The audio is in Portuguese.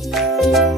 Música